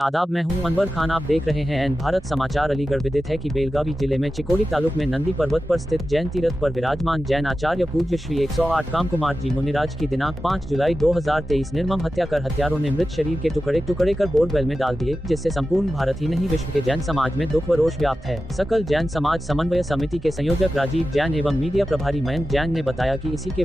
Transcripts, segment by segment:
आदाब, मैं हूँ अनवर खान। आप देख रहे हैं एन भारत समाचार। अलीगढ़ विदित है कि बेलगावी ज़िले में चिकोली तालुक में नंदी पर्वत पर स्थित जैन तीर्थ पर विराजमान जैन आचार्य पूज्य श्री 108 काम कुमार जी मुनिराज की दिनांक 5 जुलाई 2023 निर्मम हत्या कर हत्यारों ने मृत शरीर के टुकड़े टुकड़े कर बोरवेल में डाल दिए, जिससे संपूर्ण भारत ही नहीं, विश्व के जैन समाज में दुख व रोष व्याप्त है। सकल जैन समाज समन्वय समिति के संयोजक राजीव जैन एवं मीडिया प्रभारी मयंक जैन ने बताया की इसी के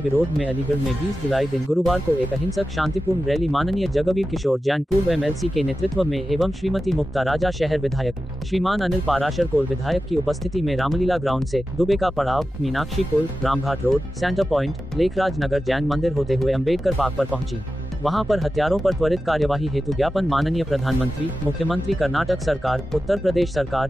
विरोध में अलीगढ़ में बीस जुलाई दिन गुरुवार को एक अहिंसक शांतिपूर्ण रैली माननीय जगवीर किशोर जैन पूर्व एम के नेतृत्व में एवं श्रीमती मुक्ता राजा शहर विधायक, श्रीमान अनिल पाराशर कोल विधायक की उपस्थिति में रामलीला ग्राउंड से दुबे का पड़ाव, मीनाक्षी पुल Ramghat road, center point, Lekhraj Nagar Jain मंदिर होते हुए अंबेडकर पार्क पर पहुँची। वहाँ पर हथियारों पर त्वरित कार्यवाही हेतु ज्ञापन माननीय प्रधानमंत्री, मुख्यमंत्री कर्नाटक सरकार, उत्तर प्रदेश सरकार,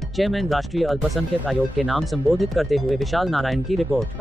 चेयरमैन राष्ट्रीय अल्पसंख्यक आयोग के नाम संबोधित करते हुए विशाल नारायण की रिपोर्ट।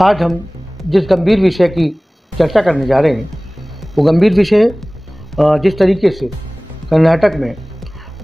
आज हम जिस गंभीर विषय की चर्चा करने जा रहे हैं, वो गंभीर विषय जिस तरीके से कर्नाटक में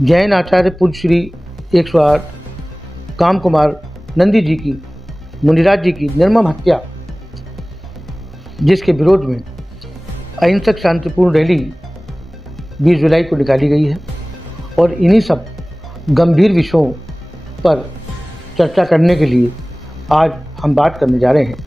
जैन आचार्य पूज्य श्री 108 काम कुमार नंदी जी की, मुनिराज जी की निर्मम हत्या, जिसके विरोध में अहिंसक शांतिपूर्ण रैली 20 जुलाई को निकाली गई है और इन्हीं सब गंभीर विषयों पर चर्चा करने के लिए आज हम बात करने जा रहे हैं।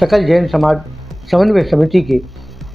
सकल जैन समाज समन्वय समिति के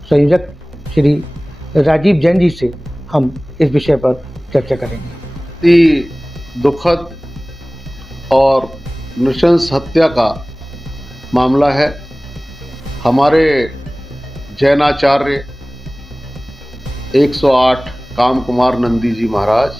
संयोजक श्री राजीव जैन जी से हम इस विषय पर चर्चा करेंगे। दुखद और नृशंस हत्या का मामला है। हमारे जैनाचार्य 108 काम कुमार नंदी जी महाराज,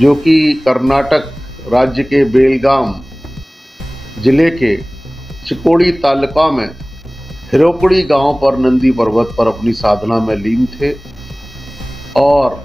जो कि कर्नाटक राज्य के बेलगाम ज़िले के चिकोड़ी तालुका में हिरोकुड़ी गाँव पर नंदी पर्वत पर अपनी साधना में लीन थे और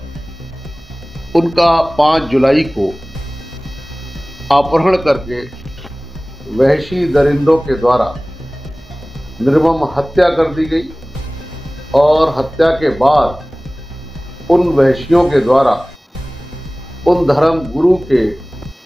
उनका 5 जुलाई को अपहरण करके वहशी दरिंदों के द्वारा निर्मम हत्या कर दी गई और हत्या के बाद उन वहशियों के द्वारा उन धर्म गुरु के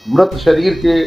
मृत शरीर के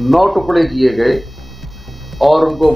नौ टुकड़े किए गए और उनको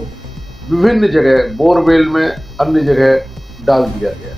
विभिन्न जगह बोरवेल में अन्य जगह डाल दिया गया।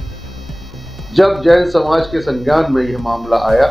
जब जैन समाज के संज्ञान में यह मामला आया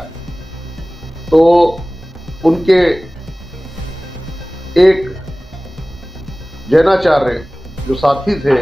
तो उनके एक जैनाचार्य जो साथी थे,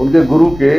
उनके गुरु के,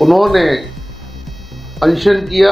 उन्होंने अनशन किया,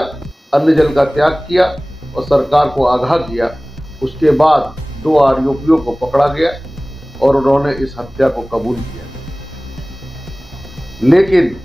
अन्न जल का त्याग किया और सरकार को आगाह किया। उसके बाद दो आरोपियों को पकड़ा गया। और उन्होंने इस हत्या को कबूल किया। लेकिन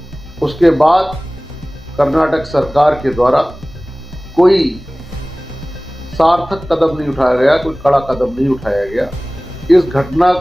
उसके बाद कर्नाटक सरकार के द्वारा कोई सार्थक कदम नहीं उठाया गया, कोई कड़ा कदम नहीं उठाया गया। इस घटना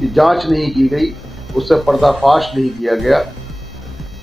की जाँच नहीं की गई, उससे पर्दाफाश नहीं किया गया।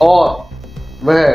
और वह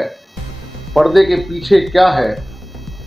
पर्दे के पीछे क्या है,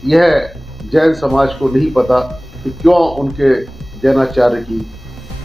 यह जैन समाज को नहीं पता कि क्यों उनके जैनाचार्य की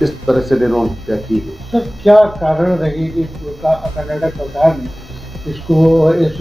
इस तरह से निर्माण की है। सर, क्या कारण रही कि कर्नाटक सरकार ने इसको, इस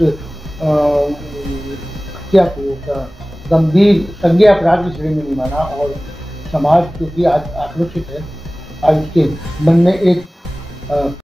हत्या को गंभीर, संज्ञा अपराध की श्रेणी में नहीं माना और समाज क्योंकि आज आक्रोशित है, आज उसके मन में एक